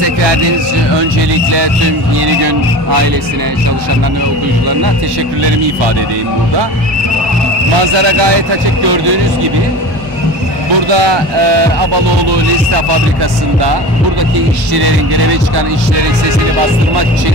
verdiğiniz için öncelikle tüm Yeni Gün ailesine, çalışanlarına ve okuyucularına teşekkürlerimi ifade edeyim burada. Manzara gayet açık gördüğünüz gibi. Burada e, Abaloğlu Lista fabrikasında buradaki işçilerin, greve çıkan işçilerin sesini bastırmak için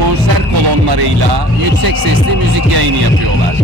konser kolonlarıyla yüksek sesli müzik yayını yapıyorlar.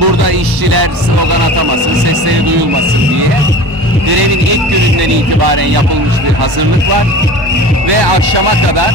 Burada işçiler slogan atamasın, sesleri duyulmasın diye grevin ilk gününden itibaren yapılmış bir hazırlık var ve akşama kadar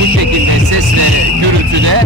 bu şekilde ses ve gürültüde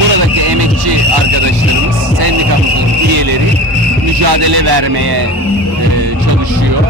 buradaki emekçi arkadaşlarımız, sendikamızın üyeleri mücadele vermeye e, çalışıyor.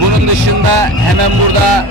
Bunun dışında hemen burada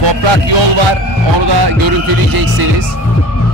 toprak yol var. Onu da görüntüleyeceksiniz.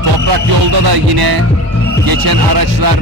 Toprak yolda da yine geçen araçlar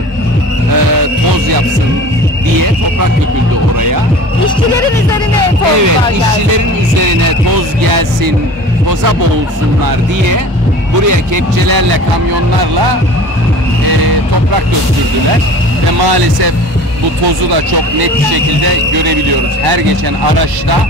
e, toz yapsın diye toprak döküldü oraya. İşçilerin üzerine tozlar Evet, işçilerin üzerine toz gelsin, toza boğulsunlar diye buraya kepçelerle, kamyonlarla e, toprak döktürdüler. Ve maalesef bu tozu da çok net bir şekilde görebiliyoruz. Her geçen araçta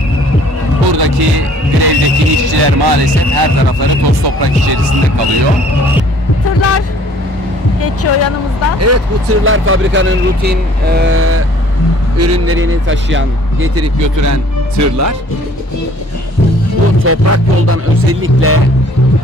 buradaki grevdeki işçiler maalesef her tarafları toz toprak içerisinde kalıyor. Tırlar geçiyor yanımızdan. Evet bu tırlar fabrikanın rutin e, ürünlerini taşıyan, getirip götüren tırlar. Bu toprak yoldan özellikle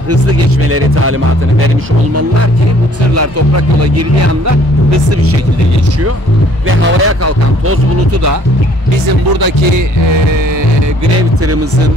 hızlı geçmeleri talimatını vermiş olmalılar ki bu tırlar toprak yola girdiği anda hızlı bir şekilde geçiyor. Ve havaya kalkan toz bulutu da bizim buradaki e, grev tırımızın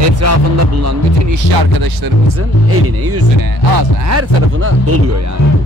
etrafında bulunan bütün işçi arkadaşlarımızın eline, yüzüne, ağzına, her tarafına doluyor yani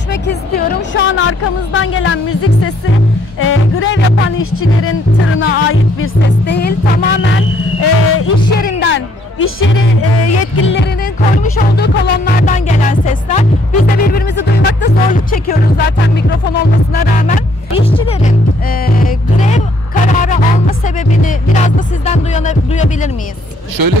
istiyorum. Şu an arkamızdan gelen müzik sesi e, grev yapan işçilerin tırına ait bir ses değil. Tamamen e, iş yerinden, iş yeri e, yetkililerinin koymuş olduğu kolonlardan gelen sesler. Biz de birbirimizi duymakta zorluk çekiyoruz zaten mikrofon olmasına rağmen. İşçilerin e, grev kararı alma sebebini biraz da sizden duyana- duyabilir miyiz? Şöyle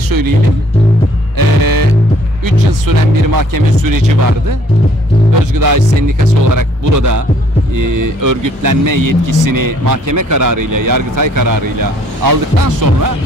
söyleyelim. 3 yıl süren bir mahkeme süreci vardı. Özgıda İş Sendikası olarak burada e, örgütlenme yetkisini mahkeme kararıyla, yargıtay kararıyla aldıktan sonra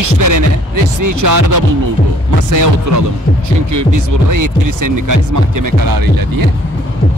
işverene resmi çağrıda bulunuldu. Masaya oturalım. Çünkü biz burada yetkili sendikayız mahkeme kararıyla diye.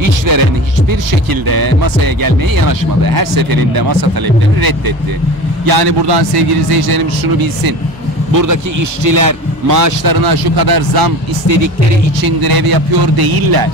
İşveren hiçbir şekilde masaya gelmeye yanaşmadı. Her seferinde masa taleplerini reddetti. Yani buradan sevgili izleyicilerimiz şunu bilsin. Buradaki işçiler maaşlarına şu kadar zam istedikleri için grev yapıyor değiller.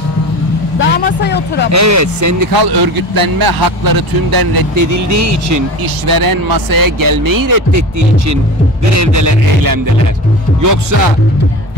Daha masaya oturalım. Evet, sendikal örgütlenme hakları tümden reddedildiği için, işveren masaya gelmeyi reddettiği için grevdeler, eylemdeler. Yoksa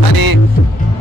hani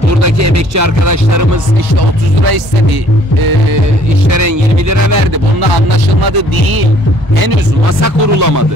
buradaki emekçi arkadaşlarımız işte 30 lira istedi, ee, işveren 20 lira verdi. Bununla anlaşılmadı değil. Henüz masa kurulamadı.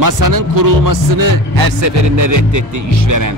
Masanın kurulmasını her seferinde reddetti işveren.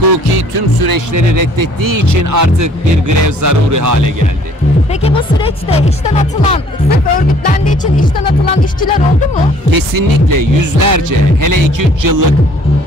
Hukuki tüm süreçleri reddettiği için artık bir grev zaruri hale geldi. Peki bu süreçte işten atılan, sırf örgütlendiği için işten atılan işçiler oldu mu? Kesinlikle yüzlerce hele 2-3 yıllık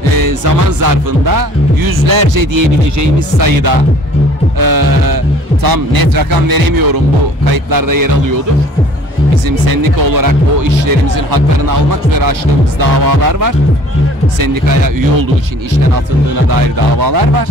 e, zaman zarfında yüzlerce diyebileceğimiz sayıda e, tam net rakam veremiyorum bu kayıtlarda yer alıyordur. Bizim sendika olarak o işlerimizin haklarını almak üzere açtığımız davalar var. Sendikaya üye olduğu için işten atıldığına dair davalar var.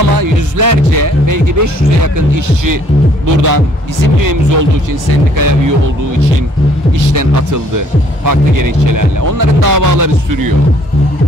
Ama yüzlerce belki 500'e yakın işçi buradan bizim üyemiz olduğu için sendikaya üye olduğu için işten atıldı farklı gerekçelerle. Onların davaları sürüyor.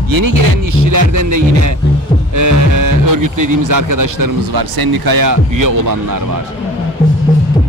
Yeni gelen işçilerden de yine e, örgütlediğimiz arkadaşlarımız var. Sendikaya üye olanlar var.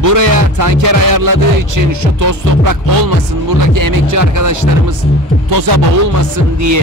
Buraya tanker ayarladığı için şu toz toprak olmasın, buradaki emekçi arkadaşlarımız toza boğulmasın diye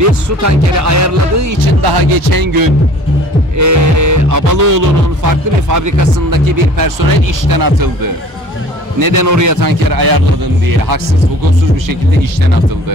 bir su tankeri ayarladığı için daha geçen gün eee Abalıoğlu'nun farklı bir fabrikasındaki bir personel işten atıldı. Neden oraya tanker ayarladın diye haksız, hukuksuz bir şekilde işten atıldı.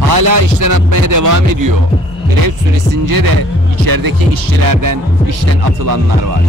Hala işten atmaya devam ediyor. Grev süresince de içerideki işçilerden işten atılanlar var.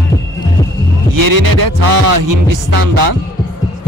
Yerine de ta Hindistan'dan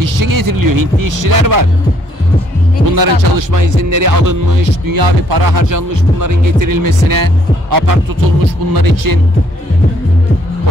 işçi getiriliyor. Hintli işçiler var. Bunların çalışma izinleri alınmış, dünya bir para harcanmış bunların getirilmesine, apart tutulmuş bunlar için.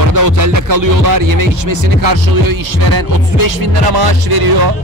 Orada otelde kalıyorlar, yemek içmesini karşılıyor işveren, 35 bin lira maaş veriyor.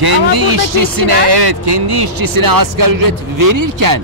kendi işçisine işçiler- evet kendi işçisine asgari ücret verirken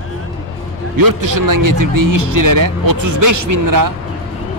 yurt dışından getirdiği işçilere 35 bin lira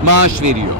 maaş veriyor.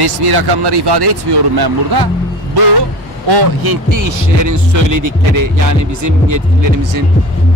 Resmi rakamları ifade etmiyorum ben burada. Bu o Hintli işçilerin söyledikleri yani bizim yetkililerimizin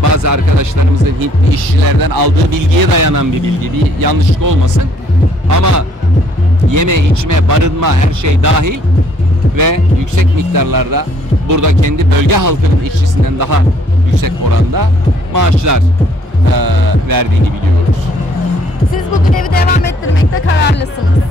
bazı arkadaşlarımızın Hintli işçilerden aldığı bilgiye dayanan bir bilgi. Bir yanlışlık olmasın. Ama yeme, içme, barınma her şey dahil ve yüksek miktarlarda burada kendi bölge halkının işçisinden daha yüksek oranda maaşlar eee, verdiğini biliyoruz. Siz bu grevi devam ettirmekte kararlısınız.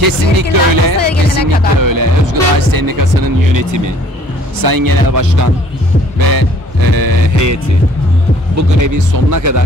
Kesinlikle öyle. gelene Kesinlikle kadar. öyle. Özgür Ağaç Sendikası'nın yönetimi, Sayın Genel Başkan ve eee, heyeti bu grevi sonuna kadar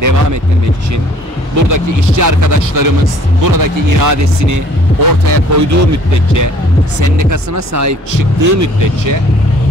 devam ettirmek için buradaki işçi arkadaşlarımız buradaki iradesini ortaya koyduğu müddetçe, sendikasına sahip çıktığı müddetçe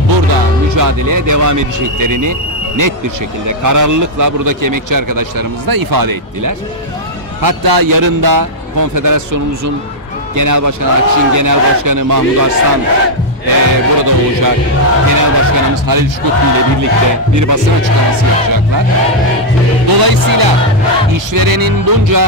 burada mücadeleye devam edeceklerini net bir şekilde kararlılıkla buradaki emekçi arkadaşlarımız da ifade ettiler. Hatta yarın da konfederasyonumuzun genel başkanı Akşin Genel Başkanı Mahmut Arslan eee, burada olacak. Genel Başkanımız Halil Şükürlü ile birlikte bir basın açıklaması yapacaklar. Dolayısıyla işverenin bunca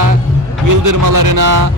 yıldırmalarına,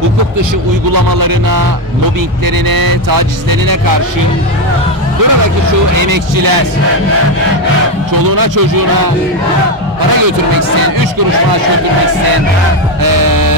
hukuk dışı uygulamalarına, mobbinglerine, tacizlerine karşı buradaki şu emekçiler, çoluğuna çocuğuna para götürmek isteyen, üç kuruş maaş götürmek isteyen eee,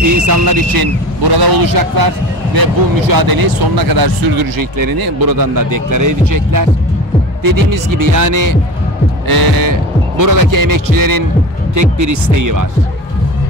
insanlar için burada olacaklar ve bu mücadeleyi sonuna kadar sürdüreceklerini buradan da deklare edecekler. Dediğimiz gibi yani eee, buradaki emekçilerin tek bir isteği var.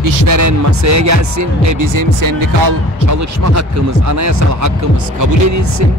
İşveren masaya gelsin ve bizim sendikal çalışma hakkımız, anayasal hakkımız kabul edilsin.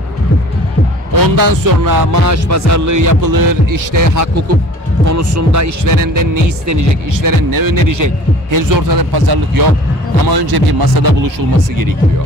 Ondan sonra maaş pazarlığı yapılır. İşte hak hukuk konusunda işverenden ne istenecek, işveren ne önerecek. Henüz ortada pazarlık yok. Ama önce bir masada buluşulması gerekiyor.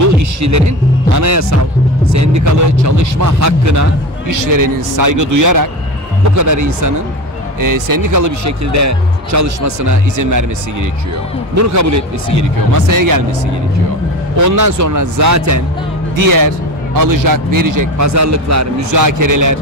Bu işçilerin anayasal, sendikalı çalışma hakkına işverenin saygı duyarak bu kadar insanın e, sendikalı bir şekilde çalışmasına izin vermesi gerekiyor. Bunu kabul etmesi gerekiyor. Masaya gelmesi gerekiyor. Ondan sonra zaten diğer alacak, verecek pazarlıklar, müzakereler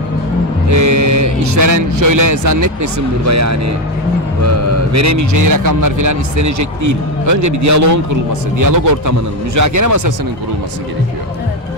e, işveren şöyle zannetmesin burada yani e, veremeyeceği rakamlar falan istenecek değil. Önce bir diyaloğun kurulması, diyalog ortamının, müzakere masasının kurulması gerekiyor.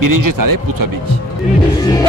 Birinci talep bu tabii ki.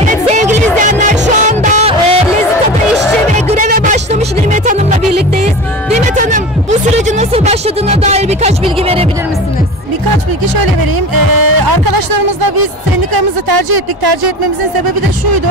Evet sevgili izleyenler şu anda e, Lezzeta'da işçi ve greve başlamış Nimet Hanım'la birlikteyiz. Nimet Hanım bu süreci nasıl başladığına dair birkaç bilgi verebilir misiniz? Birkaç bilgi şöyle vereyim. Ee, arkadaşlarımızla biz sendikamızı tercih ettik. Tercih etmemizin sebebi de şuydu.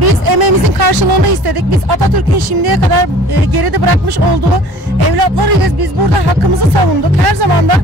Biz emeğimizin karşılığını istedik. Biz Atatürk'ün şimdiye kadar e, geride bırakmış olduğu evlatlarıyız. Biz burada hakkımızı savunduk. Her zaman da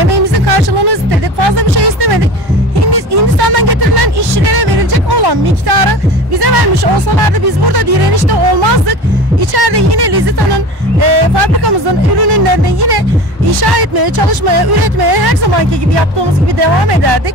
emeğimizin karşılığını istedik. Fazla bir şey istemedik. Hindis- Hindistan'dan getirilen işçilere verilecek olan miktarı bize vermiş olsalardı biz burada direnişte olmazdık. İçeride yine Lizita'nın e, fabrikamızın ürünlerini yine inşa etmeye, çalışmaya, üretmeye her zamanki gibi yaptığımız gibi devam ederdik.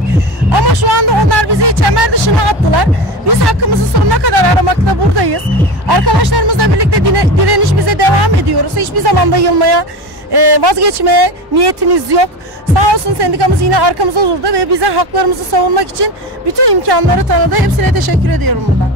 Ama şu anda onlar bizi çember dışına attılar. Biz hakkımızı sonuna kadar aramakta buradayız. Arkadaşlarımızla birlikte direnişimize devam ediyoruz. Hiçbir zaman da yılmaya, e, vazgeçmeye niyetimiz yok. Sağ olsun sendikamız yine arkamıza durdu ve bize haklarımızı savunmak için bütün imkanları tanıdı. Hepsine teşekkür ediyorum buradan.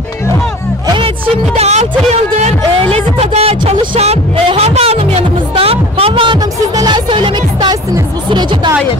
Evet şimdi de 6 yıldır e, Lezzeta'da çalışan e, Havva Hanım yanımızda. Havva Hanım siz neler söylemek istersiniz bu sürece dair?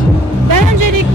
Ben öncelikle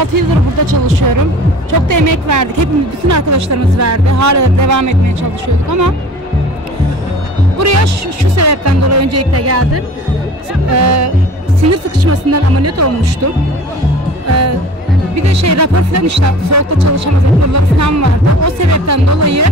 6 yıldır burada çalışıyorum. Çok da emek verdik. Hepimiz, bütün arkadaşlarımız verdi. Hala devam etmeye çalışıyorduk ama buraya şu, sebepten dolayı öncelikle geldim. Ee, sinir sıkışmasından ameliyat olmuştum. Ee, bir de şey rapor falan işte soğukta çalışamaz raporları falan vardı. O sebepten dolayı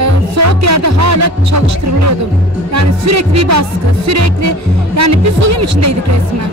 e, soğuk yerde hala çalıştırılıyordum. Yani sürekli bir baskı, sürekli yani bir zulüm içindeydik resmen.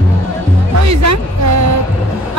O yüzden e,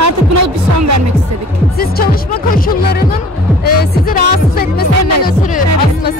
artık buna bir son vermek istedik. Siz çalışma koşullarının e, sizi rahatsız etmesinden Evet, ötürü evet. aslında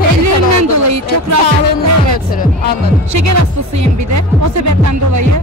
oldunuz. dolayı çok Evet, rahatsız- Sağlığınızdan Evet. ötürü anladım. Şeker hastasıyım bir de. O sebepten dolayı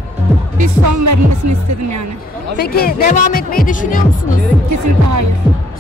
bir son verilmesini istedim yani. Peki devam etmeyi düşünüyor musunuz? Kesinlikle hayır.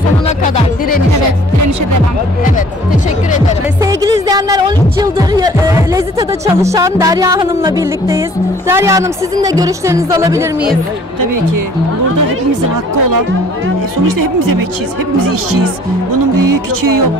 Sonuna kadar direnişe. Evet, direnişe devam. Evet, teşekkür ederim. Sevgili izleyenler 13 yıldır e, Lezita'da çalışan Derya Hanım'la birlikteyiz. Derya Hanım sizin de görüşlerinizi alabilir miyiz? Tabii ki. Burada hepimizin hakkı olan, e, sonuçta hepimiz emekçiyiz, hepimiz işçiyiz. Bunun büyüğü küçüğü yok.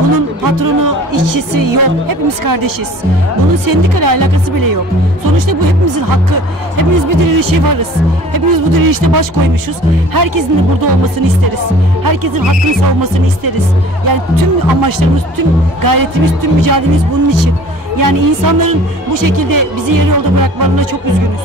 Bunun patronu, işçisi yok. Hepimiz kardeşiz. Bunun sendikayla alakası bile yok. Sonuçta bu hepimizin hakkı. Hepimiz bir direnişe varız. Hepimiz bu direnişte baş koymuşuz. Herkesin de burada olmasını isteriz. Herkesin hakkını savunmasını isteriz. Yani tüm amaçlarımız, tüm gayretimiz, tüm mücadelemiz bunun için. Yani insanların bu şekilde bizi yarı yolda bırakmalarına çok üzgünüz.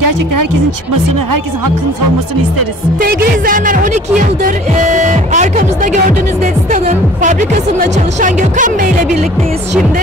Gerçekten herkesin çıkmasını, herkesin hakkını savunmasını isteriz. Sevgili izleyenler 12 yıldır e, arkamızda gördüğünüz Lezita'nın fabrikasında çalışan Gökhan Bey ile birlikteyiz şimdi.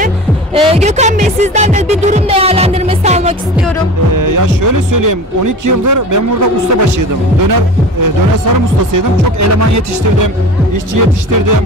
E, Gökhan Bey sizden de bir durum değerlendirmesi almak istiyorum. Ee, ya şöyle söyleyeyim, 12 yıldır ben burada usta başıydım. Döner, e, döner sarım ustasıydım. Çok eleman yetiştirdim, işçi yetiştirdim.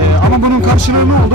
Ee, ama bunun karşılığı ne oldu?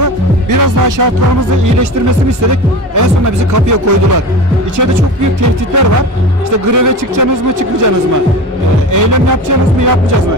Biraz daha şartlarımızı iyileştirmesini istedik. En sonunda bizi kapıya koydular. İçeride çok büyük tehditler var. İşte greve çıkacaksınız mı, çıkmayacaksınız mı? Ee, eylem yapacaksınız mı, yapmayacağız mı?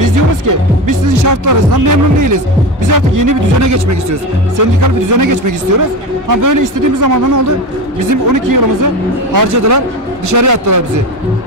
Biz diyoruz ki, biz sizin şartlarınızdan memnun değiliz. Biz artık yeni bir düzene geçmek istiyoruz. Sendikal bir düzene geçmek istiyoruz. Ha böyle istediğimiz zaman ne oldu? Bizim 12 yılımızı harcadılar, dışarıya attılar bizi.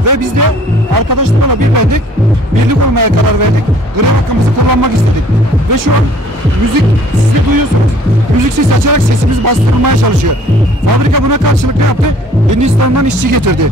Ve biz de arkadaşlarla birlendik, birlik olmaya karar verdik. Grev hakkımızı kullanmak istedik. Ve şu an müzik, siz de duyuyorsunuz. Müzik sesi açarak sesimiz bastırılmaya çalışıyor. Fabrika buna karşılık yaptı? Hindistan'dan işçi getirdi.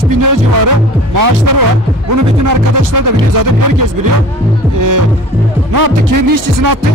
30-35 bin lira civarı maaşları var. Bunu bütün arkadaşlar da biliyor. Zaten herkes biliyor. Ee, ne yaptı? Kendi işçisini attı.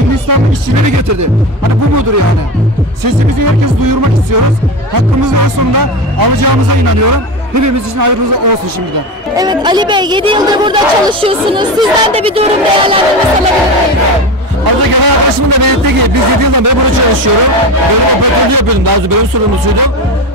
Hindistan'dan işçileri getirdi. Hani bu mudur yani? Sesimizi herkes duyurmak istiyoruz. Hakkımızı en sonunda alacağımıza inanıyorum. Hepimiz için hayırlı olsun şimdiden. Evet Ali Bey 7 yıldır burada çalışıyorsunuz. Sizden de bir durum değerlendirmesi alabilir miyim? Arada genel arkadaşımın da belirttiği gibi biz 7 yıldan beri burada çalışıyorum. Benim operatörlüğü yapıyordum daha önce benim sorumlusuydum.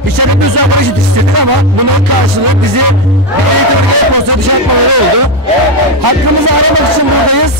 İçeride bir sürü arkadaş yetiştirdik ama bunun karşılığı bizi bir eğitim bir posta dışarı atmaları oldu. Hakkımızı aramak için buradayız.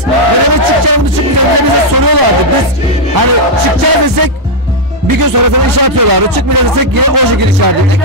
Bir gün sonra falan işe atıyorlardı. Çıkmayacağız desek yine o şekilde işe atıyorduk.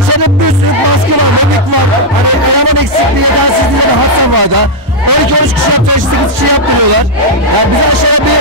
İçeride bir sürü baskı var, mimik var. Hani eleman eksikliği, yetersizliği, hani hat safhada. 12-13 kişi yaptığı işi 8 kişi yaptırıyorlar. Yani bize aşağıya bir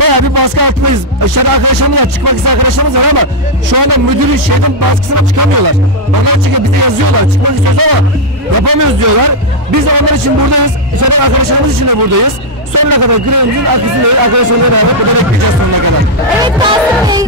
bayağı bir baskı altındayız. Aşağıda arkadaşlarımız var, çıkmak isteyen arkadaşlarımız var ama şu anda müdürün şeyden baskısına çıkamıyorlar. Onlar çıkıyor, bize yazıyorlar, çıkmak istiyoruz ama yapamıyoruz diyorlar. Biz de onlar için buradayız. İçeride arkadaşlarımız için de buradayız. Sonuna kadar grevimizin arkasında arkadaşlarımızla beraber burada bekleyeceğiz sonuna kadar. Evet Kasım Bey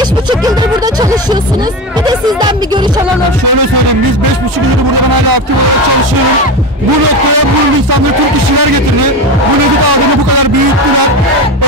5,5 yıldır burada çalışıyorsunuz. Bir de sizden bir görüş alalım. Şöyle söyleyeyim, biz 5,5 yıldır burada ben hala aktif olarak çalışıyorum. Bu noktaya bu insanları Türk işçiler getirdi. Bu nezik adını bu kadar büyüttüler.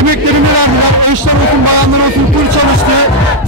Emeklerini verdiler. Eşler olsun, bayanlar olsun full çalıştı.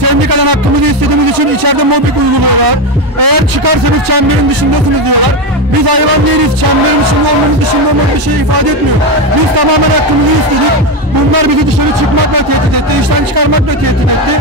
Sendikadan hakkımızı istediğimiz için içeride mobbing uyguluyorlar. Eğer çıkarsanız çemberin dışındasınız diyorlar. Biz hayvan değiliz. Çemberin içinde olmamız dışında olmamız bir şey ifade etmiyor. Biz tamamen hakkımızı istedik. Bunlar bizi dışarı çıkmakla tehdit etti. işten çıkarmakla tehdit etti.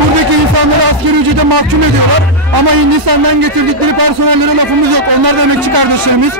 Buradaki insanları askeri ücrete mahkum ediyorlar. Ama Hindistan'dan getirdikleri personellere lafımız yok. Onlar da emekçi kardeşlerimiz.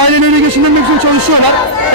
Aileleri geçindirmek için çalışıyorlar.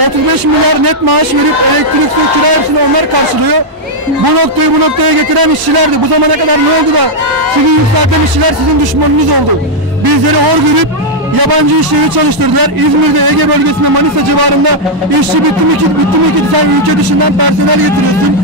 35 milyar net maaş verip elektrik, su, kira hepsini onlar karşılıyor. Bu noktayı bu noktaya getiren işçilerdi. Bu zamana kadar ne oldu da sizin yükselten işçiler sizin düşmanınız oldu. Bizleri hor görüp yabancı işçileri çalıştırdılar. İzmir'de Ege bölgesinde Manisa civarında işçi bitti mi ki bitti mi ki sen ülke dışından personel getiriyorsun.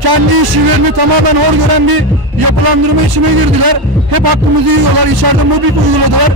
Kendi işçilerini tamamen hor gören bir yapılandırma içine girdiler. Hep hakkımızı yiyorlar. İçeride mobbing uyguladılar.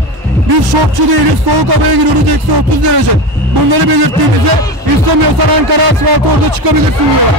Biz şokçu değiliz. Soğuk havaya giriyoruz. Eksi 30 derece. Bunları belirttiğimizde istemiyorsan Ankara asfaltı orada çıkabilirsin diyorlar.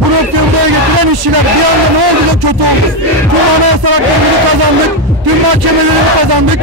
Bu noktaya buraya getiren işçiler bir anda ne oldu da kötü oldu. Tüm anayasal haklarımızı kazandık. Tüm mahkemeleri kazandık.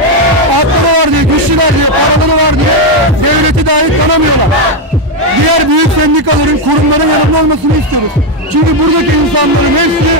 Hakları var diye, güçlüler diye, paraları var diye devleti dahi tanımıyorlar. Diğer büyük sendikaların, kurumların yanında olmasını istiyoruz. Çünkü buradaki insanların hepsi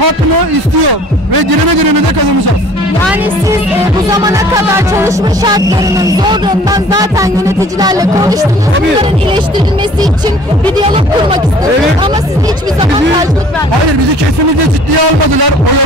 hakkını istiyor ve direne direne de kazanacağız. Yani siz e, bu zamana kadar çalışma şartlarının zorluğundan zaten yöneticilerle konuştunuz. Bunların iyileştirilmesi için bir diyalog kurmak istediniz. Evet. Ama siz hiçbir zaman Bizi- karşılık vermediniz. Hayır bizi kesinlikle ciddiye almadılar. Oyaladılar.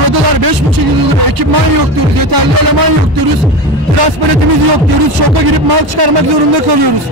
Ekipman yok diyoruz. Yeterli eleman yok diyoruz. Transparetimiz yok diyoruz. Şoka girip mal çıkarmak zorunda kalıyoruz.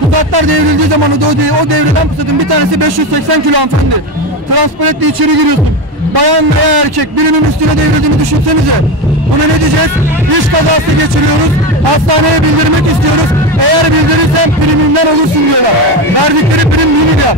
Pusatlar devrildiği zaman o, o devreden pusatın bir tanesi 580 kilo hanımefendi. Transparetle içeri giriyorsun. bayan veya erkek birinin üstüne devrildiğini düşünsenize. Buna ne diyeceğiz? İş kazası geçiriyoruz. Hastaneye bildirmek istiyoruz. Eğer bildirirsen primimden olursun diyorlar. Verdikleri prim 1 milyar.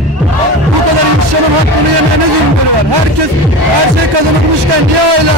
Bu kadar insanın hakkını yemeye ne zulümleri var? Herkes her şey kazanılmışken niye hala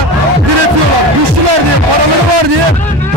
diretiyorlar? Güçlüler diye, paraları var diye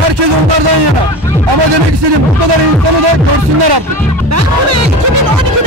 herkes onlardan yana. Ama demek istedim bu kadar insanı da görsünler artık. Ben buraya 2012'de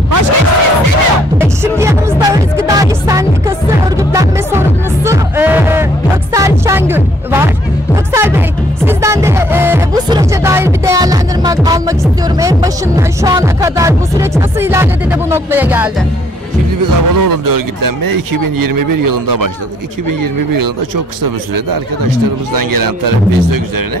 başından şu ana kadar bu süreç nasıl ilerledi de bu noktaya geldi? Şimdi biz Havaloğlu'nda örgütlenmeye 2021 yılında başladık. 2021 yılında çok kısa bir sürede arkadaşlarımızdan gelen talep ve istek üzerine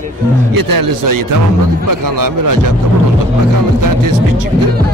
yeterli sayıyı tamamladık. Bakanlığa müracaatta bulunduk. Bakanlıktan tespit çıktı.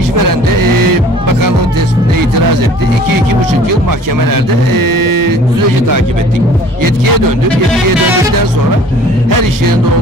İşveren de e, bakanlığın tespitine itiraz etti. 2-2,5 yıl mahkemelerde e, süreci takip ettik. Yetkiye döndük. Yetkiye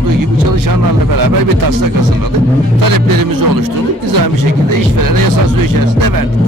olduğu gibi çalışanlarla beraber bir taslak hazırladık. Taleplerimizi oluşturduk. Nizami şekilde işverene yasal süre içerisinde verdik.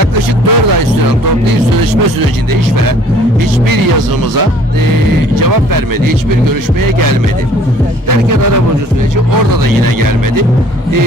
Yaklaşık 4 ay süren toplu sözleşme sürecinde işveren hiçbir yazımıza e, cevap vermedi, hiçbir görüşmeye gelmedi. Derken arabulucu süreci orada da yine gelmedi. E,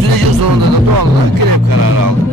sürecin sonunda da doğal olarak grev kararı aldık.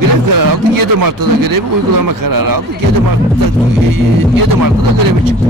Grev kararı aldık. 7 Mart'ta da grevi uygulama kararı aldık. 7 Mart'ta e, 7 Mart'ta da greve çıktık.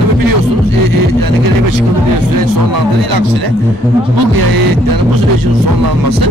Tabii biliyorsunuz e, e, yani greve çıkıldı diye süreç sonlandı değil aksine bu e, yani bu sürecin sonlanması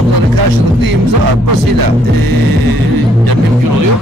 tarafların karşılıklı imza atmasıyla e, mümkün oluyor.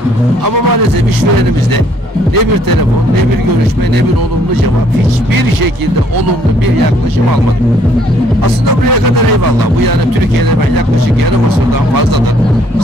Ama maalesef işverenimizde ne bir telefon, ne bir görüşme, ne bir olumlu cevap, hiçbir şekilde olumlu bir yaklaşım almadık. Aslında buraya kadar eyvallah. Bu yani Türkiye'de ben yaklaşık yarım asırdan fazladır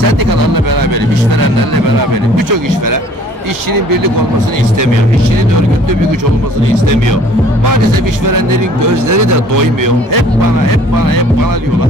sendikalarla beraberim, işverenlerle beraberim. Birçok işveren işçinin birlik olmasını istemiyor. İşçinin örgütlü bir güç olmasını istemiyor. Maalesef işverenlerin gözleri de doymuyor. Hep bana, hep bana, hep bana diyorlar.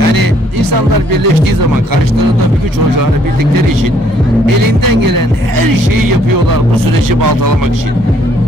Yani insanlar birleştiği zaman karşılarında bir güç olacağını bildikleri için elinden gelen her şeyi yapıyorlar bu süreci baltalamak için.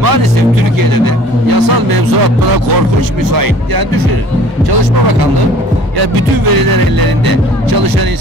Maalesef Türkiye'de de yasal mevzuat buna korkunç müsait. Yani düşünün. Çalışma Bakanlığı ya bütün veriler ellerinde. Çalışan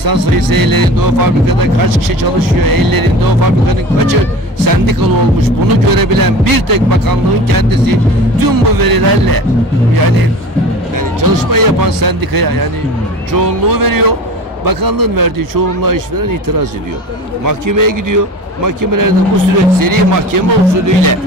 insan sayısı ellerinde. O fabrikada kaç kişi çalışıyor ellerinde. O fabrikanın kaçı sendikalı olmuş. Bunu görebilen bir tek bakanlığın kendisi tüm bu verilerle yani yani çalışmayı yapan sendikaya yani çoğunluğu veriyor. Bakanlığın verdiği çoğunluğa işveren itiraz ediyor. Mahkemeye gidiyor. Mahkemelerde bu süreç seri mahkeme usulüyle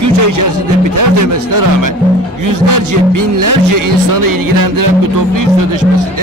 2-3 ay içerisinde biter demesine rağmen yüzlerce, binlerce insanı ilgilendiren bir toplu iş sözleşmesinde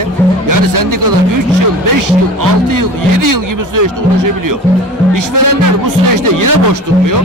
yani sendikalar 3 yıl, 5 yıl, 6 yıl, 7 yıl gibi süreçte ulaşabiliyor. İşverenler bu süreçte yine boş durmuyor.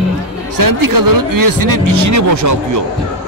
Sendikaların üyesinin içini boşaltıyor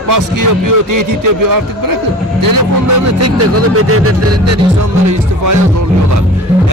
baskı yapıyor, tehdit yapıyor artık bırakın. Telefonlarını tek tek alıp devletlerinden insanları istifaya zorluyorlar.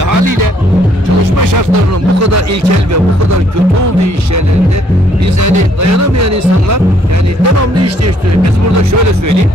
E haliyle çalışma şartlarının bu kadar ilkel ve bu kadar kötü olduğu iş yerlerinde biz yani dayanamayan insanlar yani devamlı iş değiştiriyor. Biz burada şöyle söyleyeyim.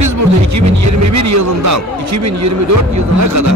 Biz burada 2021 yılından 2024 yılına kadar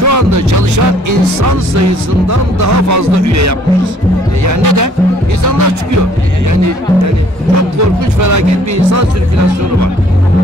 şu anda çalışan insan sayısından daha fazla üye yapmışız. E yani neden? İnsanlar çıkıyor. E yani, yani çok korkunç felaket bir insan sirkülasyonu var.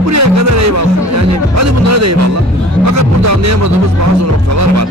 Buraya kadar eyvallah. Yani hadi bunlara da eyvallah. Fakat burada anlayamadığımız bazı noktalar var.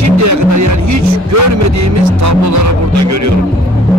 Şimdiye kadar yani hiç görmediğimiz tablolara burada görüyorum.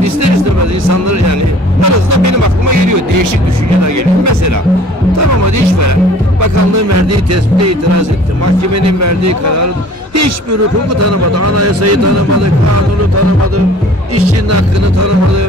İster istemez insanları yani en azından benim aklıma geliyor. Değişik düşünceler geliyor. Mesela tamam hadi işveren bakanlığın verdiği tespite itiraz etti. mahkemenin verdiği kararın hiçbir hukuku tanımadı. Anayasayı tanımadı, kanunu tanımadı, işçinin hakkını tanımadı.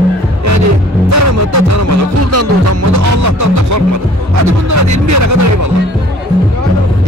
Yani tanımadı da tanımadı. Kuldan da utanmadı, Allah'tan da korkmadı. Hadi bunlara diyelim bir yere kadar eyvallah.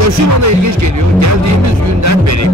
Ya şu bana ilginç geliyor. Geldiğimiz günden beri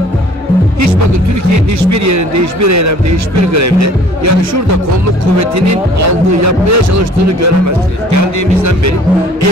hiç bakın Türkiye'nin hiçbir yerinde, hiçbir eylemde, hiçbir grevde yani şurada kolluk kuvvetinin aldığı, yapmaya çalıştığını göremezsiniz. Geldiğimizden beri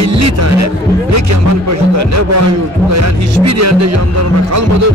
50 tane ne Kemalpaşa'da ne Bağyurt'ta yani hiçbir yerde jandarma kalmadı.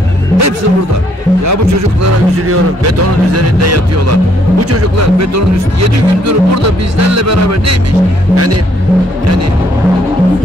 Hepsi burada. Ya bu çocuklara üzülüyorum. Betonun üzerinde yatıyorlar. Bu çocuklar betonun üstü 7 gündür burada bizlerle beraber neymiş? Yani yani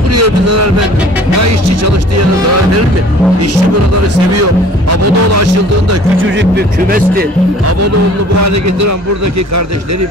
buraya bir zarar vermiyor. Ya işçi çalıştığı yere zarar verir mi? İşçi buraları seviyor. Abonoğlu açıldığında küçücük bir kümesti. Abonoğlu'nu bu hale getiren buradaki kardeşlerim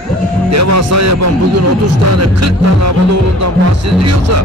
devasa yapan bugün 30 tane 40 tane Abonoğlu'ndan bahsediliyorsa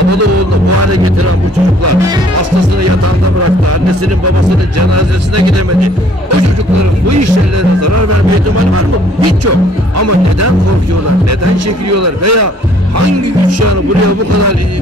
Abonoğlu'nu bu hale getiren bu çocuklar hastasını yatağında bıraktı. Annesinin babasının cenazesine gidemedi. O çocukların bu işlerine zarar verme ihtimali var mı? Hiç yok. Ama neden korkuyorlar? Neden çekiliyorlar? Veya hangi güç yani buraya bu kadar e,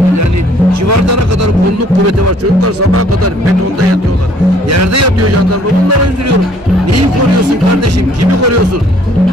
yani civardana kadar kolluk kuvveti var. Çocuklar sabaha kadar betonda yatıyorlar. Yerde yatıyor jandarma. Bunlara üzülüyorum. Neyi koruyorsun kardeşim? Kimi koruyorsun?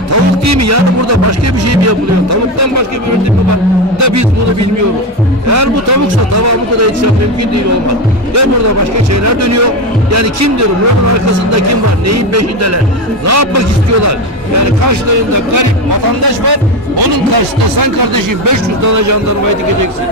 Tavuk değil mi? Yani burada başka bir şey mi yapılıyor? Tavuktan başka bir üretim mi var? Da biz bunu bilmiyoruz. Eğer bu tavuksa bu kadar yetişen mümkün değil olmaz. Ve burada başka şeyler dönüyor. Yani kimdir? Buranın arkasında kim var? Neyin peşindeler? Ne yapmak istiyorlar? Yani karşılarında garip vatandaş var. Onun karşısında sen kardeşim 500 tane jandarmayı dikeceksin.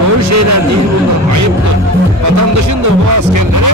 Doğru şeyler değil bunlar. Ayıptır. Vatandaşın da bu askerlere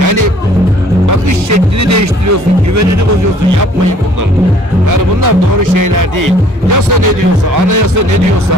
yani bakış şeklini değiştiriyorsun, güvenini bozuyorsun. Yapmayın bunları. Yani bunlar doğru şeyler değil. Yasa ne diyorsa, anayasa ne diyorsa,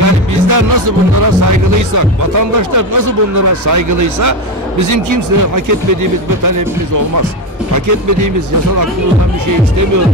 yani bizler nasıl bunlara saygılıysak, vatandaşlar nasıl bunlara saygılıysa bizim kimseye hak etmediğimiz bir talebimiz olmaz. Hak etmediğimiz yasal hakkımızdan bir şey istemiyoruz.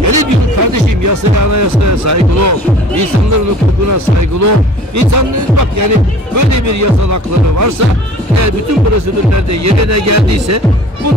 Ne diyorum kardeşim yasaya anayasaya saygılı ol. İnsanların hukukuna saygılı ol. İnsanların bak yani böyle bir yasal hakları varsa eğer bütün prosedürlerde yerine geldiyse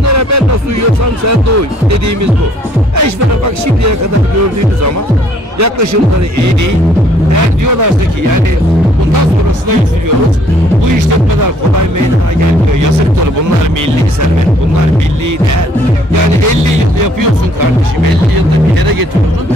bunlara ben nasıl uyuyorsam sen de uy dediğimiz bu. Eşveren bak şimdiye kadar gördüğümüz zaman yaklaşımları iyi değil. Eğer diyorlarsa ki yani bundan sonrasına üzülüyoruz. Bu işletmeler kolay meydana gelmiyor. Yazıktır bunlar milli servet, bunlar milli değer. Yani 50 yıl yapıyorsun kardeşim, 50 yılda bir yere getiriyorsun.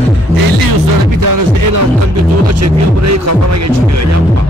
50 yıl sonra bir tanesi el alttan bir tuğla çekiyor, burayı kafana geçiriyor. Yapma.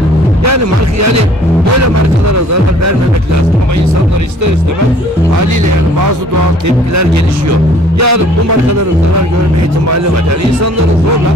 Yani marka yani böyle markalara zarar vermemek lazım ama insanlar ister istemez haliyle yani bazı doğal tepkiler gelişiyor. Yani bu markaların zarar görme ihtimali var. Yani insanların zorla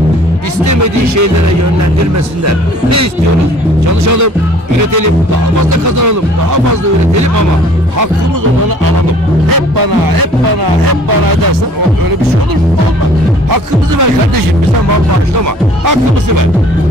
istemediği şeylere yönlendirmesinler. Ne istiyoruz? Çalışalım, üretelim, daha fazla kazanalım, daha fazla üretelim ama hakkımız olanı alalım. Hep bana, hep bana, hep bana dersen öyle bir şey olur mu? Olmaz. Hakkımızı ver kardeşim, bize mal bağışlama. Hakkımızı ver.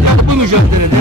Yani bu mücadelede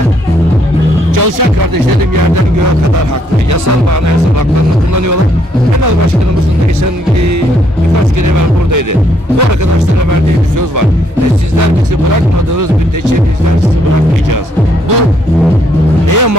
çalışan kardeşlerim yerden göğe kadar haklı. Yasal ve anayasal haklarını kullanıyorlar. Genel başkanımızın geçen e, birkaç kere evvel buradaydı. Bu arkadaşlara verdiği bir söz var. E, sizler bizi bırakmadığınız müddetçe bizler sizi bırakmayacağız.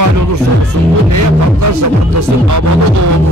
Mal olursa olsun, bu neye patlarsa patlasın, abone doğum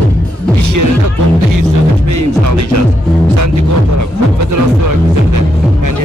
iş yerinde toplu iyi sözleşmeyi imzalayacağız. Sendik olarak, konfederasyon olarak bizim de yani,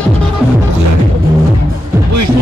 yani bu işte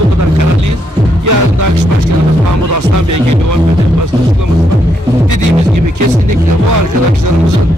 bu, kadar kararlıyız. Yarın da Akış Başkanımız Mahmut Aslan Bey geliyor. Orada basın açıklaması var. Dediğimiz gibi kesinlikle bu arkadaşlarımızın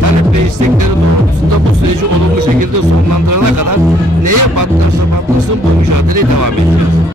talep ve istekleri doğrultusunda bu süreci olumlu şekilde sonlandırana kadar neye patlarsa patlasın bu mücadeleye devam edeceğiz.